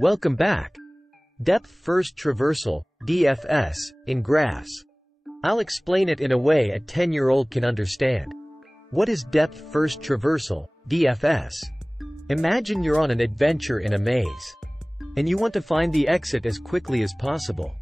Welcome back. Depth First Traversal, DFS, in graphs. I'll explain it in a way a 10-year-old can understand. What is Depth First Traversal, DFS? Imagine you're on an adventure in a maze. And you want to find the exit as quickly as possible.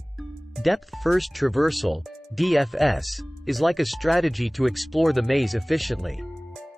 Depth First Traversal, DFS, is like a strategy to explore the maze efficiently.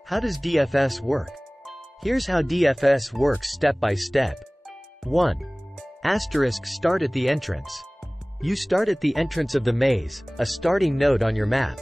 How does DFS work? Here's how DFS works step by step. 1. Asterisk start at the entrance. You start at the entrance of the maze, a starting node on your map.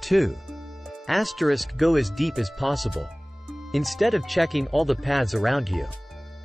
2. Asterisk go as deep as possible. Instead of checking all the paths around you,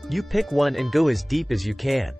you pick one and go as deep as you can.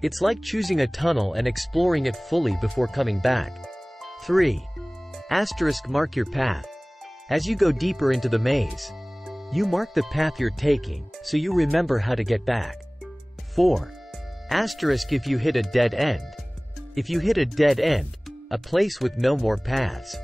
It's like choosing a tunnel and exploring it fully before coming back. 3. Asterisk mark your path. As you go deeper into the maze, you mark the path you're taking, so you remember how to get back. 4. Asterisk if you hit a dead end. If you hit a dead end, a place with no more paths,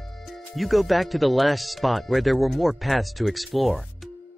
you go back to the last spot where there were more paths to explore.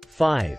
5.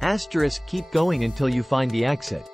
Asterisk keep going until you find the exit.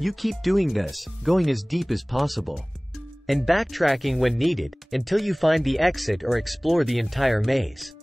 You keep doing this, going as deep as possible. And backtracking when needed, until you find the exit or explore the entire maze.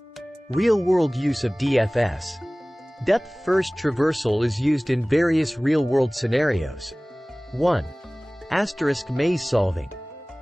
Real-world use of DFS. Depth-first traversal is used in various real-world scenarios. 1. Asterisk maze solving.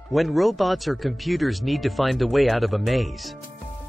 When robots or computers need to find the way out of a maze,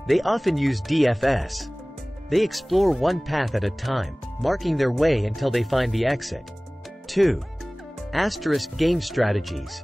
they often use DFS. They explore one path at a time, marking their way until they find the exit. 2. Asterisk game strategies.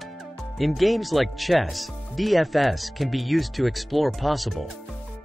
In games like chess, DFS can be used to explore possible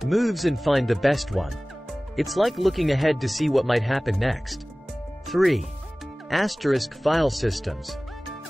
moves and find the best one. It's like looking ahead to see what might happen next. 3. Asterisk file systems.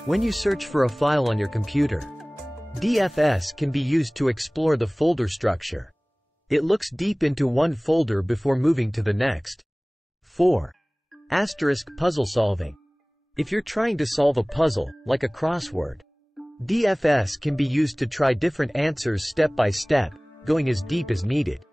When you search for a file on your computer, DFS can be used to explore the folder structure. It looks deep into one folder before moving to the next. 4. Asterisk puzzle solving. If you're trying to solve a puzzle, like a crossword, DFS can be used to try different answers step by step, going as deep as needed.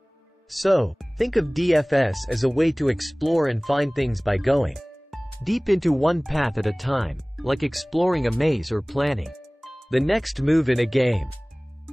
So, think of DFS as a way to explore and find things by going deep into one path at a time, like exploring a maze or planning the next move in a game.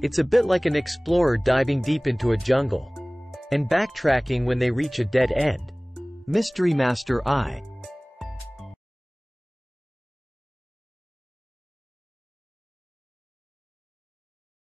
It's a bit like an explorer diving deep into a jungle and backtracking when they reach a dead end. Mystery Master I